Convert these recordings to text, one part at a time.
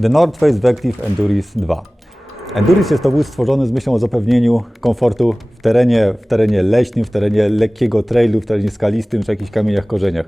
The North Face Vective Enduris 2. Enduris jest to wóz stworzony z myślą o zapewnieniu komfortu w terenie, w terenie leśnym, w terenie lekkiego trailu, w terenie skalistym czy jakichś kamieniach, korzeniach.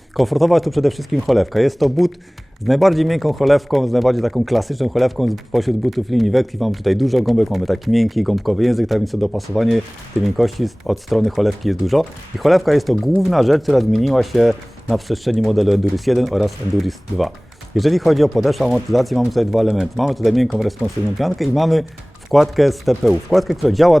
Komfortowa jest tu przede wszystkim cholewka. Jest to but z najbardziej miękką cholewką, z najbardziej taką klasyczną cholewką pośród butów linii Vective. Mamy tutaj dużo gąbek, mamy taki miękki, gąbkowy język, tak więc dopasowanie tej miękkości od strony cholewki jest dużo. I cholewka jest to główna rzecz, która zmieniła się na przestrzeni modelu Enduris 1 oraz Enduris 2. Jeżeli chodzi o podeszwę amortyzacji, mamy tutaj dwa elementy. Mamy tutaj miękką, responsywną piankę i mamy wkładkę z TPU. Wkładkę, która działa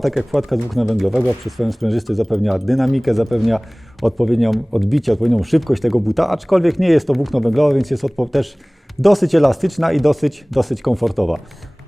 tak jak wkładka z włókna węglowego, przez swoją sprężystość zapewnia dynamikę, zapewnia odpowiednią odbicie, odpowiednią szybkość tego buta, aczkolwiek nie jest to włókno węglowe, więc jest też dosyć elastyczna i dosyć, dosyć komfortowa.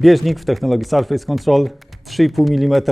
Bieżnik w technologii Surface Control 3,5 mm,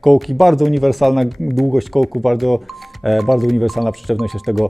kołki bardzo uniwersalna, długość kołku bardzo, e, bardzo uniwersalna przyczepność też tego,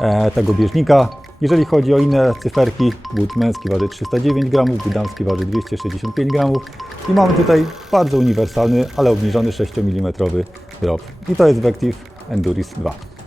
e, tego bieżnika. Jeżeli chodzi o inne cyferki, but męski waży 309 gramów, but damski waży 265 gramów i mamy tutaj bardzo uniwersalny, ale obniżony 6 mm drop. I to jest Vective Enduris 2.